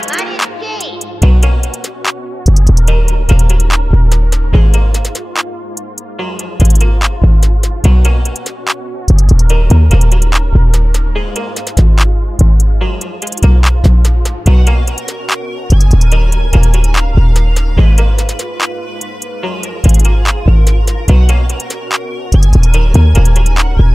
Ooh,